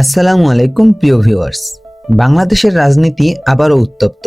আসসালামু আলাইকুম, প্রিয় ভিউয়ার্স। বাংলাদেশের রাজনীতি আবারও উত্তপ্ত।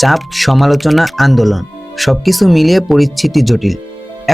চাপ, সমালোচনা, আন্দোলন, সবকিছু মিলিয়ে পরিস্থিতি জটিল।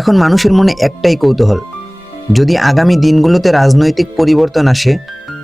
এখন মানুষের মনে একটাই কৌতূহল, যদি আগামী দিনগুলোতে রাজনৈতিক পরিবর্তন আসে,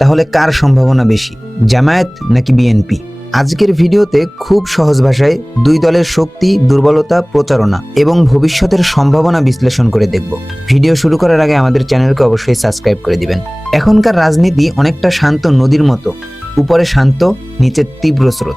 তাহলে কার সম্ভাবনা বেশি, জামায়াত নাকি বিএনপি? আজকের ভিডিওতে খুব সহজ ভাষায় দুই দলের শক্তি, দুর্বলতা, প্রচারণা এবং ভবিষ্যতের সম্ভাবনা বিশ্লেষণ করে দেখব। ভিডিও শুরু করার আগে আমাদের চ্যানেলকে অবশ্যই সাবস্ক্রাইব করে দিবেন। এখনকার রাজনীতি অনেকটা শান্ত নদীর মতো, উপরে শান্ত, নিচে তীব্র স্রোত।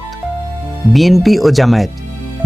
বিএনপি ও জামায়াত,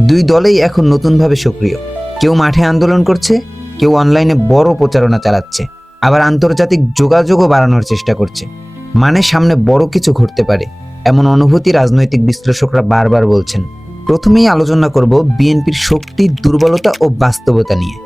দুই দলেই এখন নতুনভাবে সক্রিয়। কেউ মাঠে আন্দোলন করছে, কেউ অনলাইনে বড় প্রচারণা চালাচ্ছে, আবার আন্তর্জাতিক যোগাযোগও বাড়ানোর চেষ্টা করছে। মানে সামনে বড় কিছু ঘটতে পারে, এমন অনুভূতি রাজনৈতিক বিশ্লেষকরা বারবার বলছেন। প্রথমেই আলোচনা করব বিএনপির শক্তি, দুর্বলতা ও বাস্তবতা নিয়ে।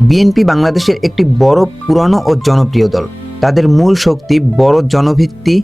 বিএনপি বাংলাদেশের একটি বড়, পুরনো ও জনপ্রিয় দল। তাদের মূল শক্তি বড় জনভিত্তি,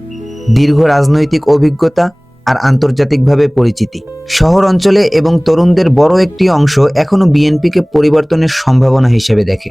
দীর্ঘ রাজনৈতিক অভিজ্ঞতা আর আন্তর্জাতিকভাবে পরিচিতি। শহর অঞ্চলে এবং তরুণদের বড় একটি অংশ এখনও বিএনপিকে পরিবর্তনের সম্ভাবনা হিসেবে দেখে।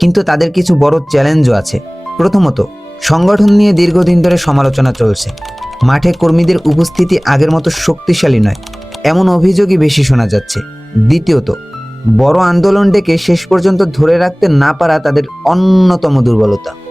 কিন্তু তাদের কিছু বড় চ্যালেঞ্জও আছে। প্রথমত, সংগঠন নিয়ে দীর্ঘদিন ধরে সমালোচনা চলছে। মাঠে কর্মীদের উপস্থিতি আগের মতো শক্তিশালী নয়। এমন অভিযোগই বেশি শোনা যাচ্ছে। দ্বিতীয়ত, বড় আন্দোলন ডেকে শেষ পর্যন্ত ধরে রাখতে না পারা তাদের অন্যতম দুর্বলতা।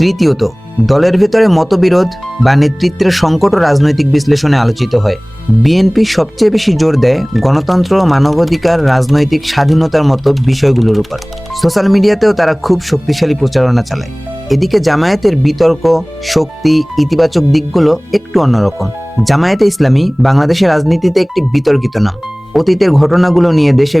তৃতীয়ত, দলের ভেতরে মতবিরোধ বা নেতৃত্বের সংকট রাজনৈতিক বিশ্লেষণে আলোচিত হয়। বিএনপি সবচেয়ে বেশি জোর দেয় গণতন্ত্র মানবাধিকার, রাজনৈতিক স্বাধীনতার মতো বিষয়গুলোর উপর। সোশ্যাল মিডিয়াতেও তারা খুব শক্তিশালী প্রচারণা চালায়। এদিকে জামায়াতের বিতর্ক, শক্তি, ইতিবাচক দিকগুলো একটু অন্যরকম। জামায়াতে ইসলামী বাংলাদেশের রাজনীতিতে একটি বিতর্কিত নাম। অতীতের ঘটনাগুলো নিয়ে দেশে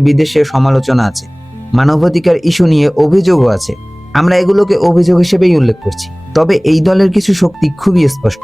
বিদেশে সমালোচনা আছে। মানবাধিকার ইস্যু নিয়ে অভিযোগও আছে। আমরা এগুলোকে অভিযোগ হিসেবেই উল্লেখ করছি। তবে এই দলের কিছু শক্তি খুবই স্পষ্ট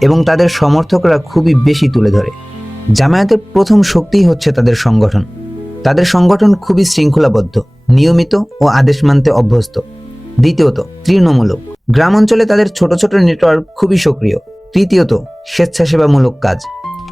এবং তাদের সমর্থকরা খুবই বেশি তুলে ধরে। জামায়াতের প্রথম শক্তিই হচ্ছে তাদের সংগঠন। তাদের সংগঠন খুবই শৃঙ্খলাবদ্ধ, নিয়মিত ও আদেশ মানতে অভ্যস্ত। দ্বিতীয়ত তৃণমূলক গ্রাম অঞ্চলে তাদের ছোট ছোট নেটওয়ার্ক খুবই সক্রিয়। তৃতীয়ত, স্বেচ্ছাসেবামূলক কাজ।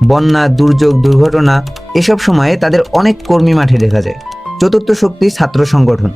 বন্যা, দুর্যোগ, দুর্ঘটনা, এসব সময়ে তাদের অনেক কর্মী মাঠে দেখা যায়। চতুর্থ শক্তি ছাত্র সংগঠন।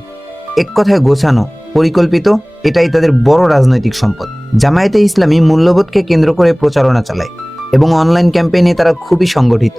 এক কথায় গোছানো পরিকল্পিত, এটাই তাদের বড় রাজনৈতিক সম্পদ। জামায়াতে ইসলামী মূল্যবোধকে কেন্দ্র করে প্রচারণা চালায় এবং অনলাইন ক্যাম্পেইনে তারা খুবই সংগঠিত।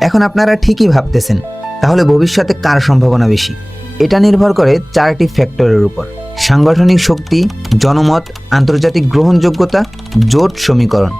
এখন আপনারা ঠিকই ভাবতেছেন, তাহলে ভবিষ্যতে কার সম্ভাবনা বেশি? এটা নির্ভর করে চারটি ফ্যাক্টরের উপর। সাংগঠনিক শক্তি, জনমত, আন্তর্জাতিক গ্রহণযোগ্যতা, জোট সমীকরণ।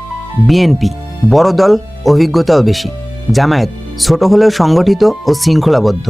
বিএনপি, বড় দল, অভিজ্ঞতাও বেশি। জামায়াত, ছোট হলেও সংগঠিত ও শৃঙ্খলাবদ্ধ।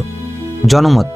জনমত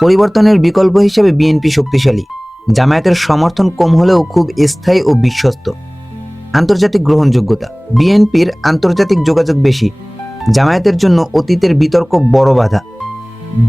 পরিবর্তনের বিকল্প হিসেবে বিএনপি শক্তিশালী। জামায়াতের সমর্থন কম হলেও খুব স্থায়ী ও বিশ্বস্ত। আন্তর্জাতিক গ্রহণযোগ্যতা। বিএনপির আন্তর্জাতিক যোগাযোগ বেশি। জামায়াতের জন্য অতীতের বিতর্ক বড় বাধা।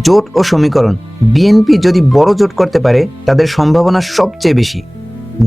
জোট ও সমীকরণ। বিএনপি যদি বড় জোট করতে পারে, তাদের সম্ভাবনা সবচেয়ে বেশি।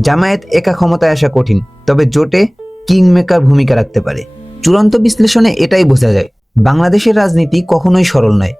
জামায়াত একা ক্ষমতায় আসা কঠিন, তবে জোটে কিংমেকার ভূমিকা রাখতে পারে। চূড়ান্ত বিশ্লেষণে এটাই বোঝা যায়। বাংলাদেশের রাজনীতি কখনোই সরল নয়।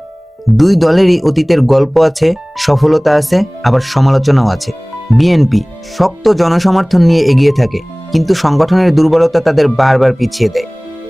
দুই দলেরই অতীতের গল্প আছে, সফলতা আছে, আবার সমালোচনাও আছে। বিএনপি শক্ত জনসমর্থন নিয়ে এগিয়ে থাকে, কিন্তু সংগঠনের দুর্বলতা তাদের বারবার পিছিয়ে দেয়।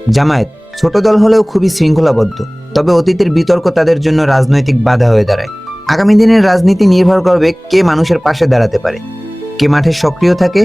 জামায়াত ছোট দল হলেও খুবই শৃঙ্খলাবদ্ধ, তবে অতীতের বিতর্ক তাদের জন্য রাজনৈতিক বাধা হয়ে দাঁড়ায়। আগামী দিনের রাজনীতি নির্ভর করবে কে মানুষের পাশে দাঁড়াতে পারে, কে মাঠে সক্রিয় থাকে,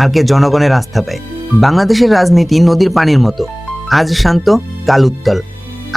আর কে জনগণের আস্থা পায়। বাংলাদেশের রাজনীতি নদীর পানির মতো, আজ শান্ত, কাল উত্তল।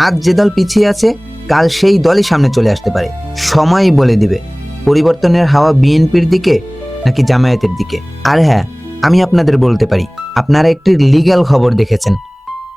আজ যে দল পিছিয়ে আছে কাল সেই দলই সামনে চলে আসতে পারে। সময়ই বলে দিবে। পরিবর্তনের হাওয়া বিএনপির দিকে নাকি জামায়াতের দিকে? আর হ্যাঁ আমি আপনাদের বলতে পারি, আপনারা একটি লিগ্যাল খবর দেখেছেন।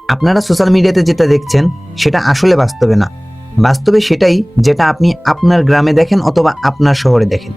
আপনারা সোশ্যাল মিডিয়াতে যেটা দেখছেন, সেটা আসলে বাস্তবে না। বাস্তবে সেটাই যেটা আপনি আপনার গ্রামে দেখেন অথবা আপনার শহরে দেখেন।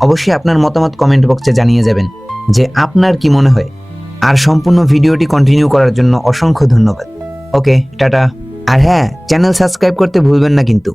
অবশ্যই আপনার মতামত কমেন্ট বক্সে জানিয়ে যাবেন যে আপনার কি মনে হয়। আর সম্পূর্ণ ভিডিওটি কন্টিনিউ করার জন্য অসংখ্য ধন্যবাদ। ওকে টাটা। আর হ্যাঁ চ্যানেল সাবস্ক্রাইব করতে ভুলবেন না কিন্তু।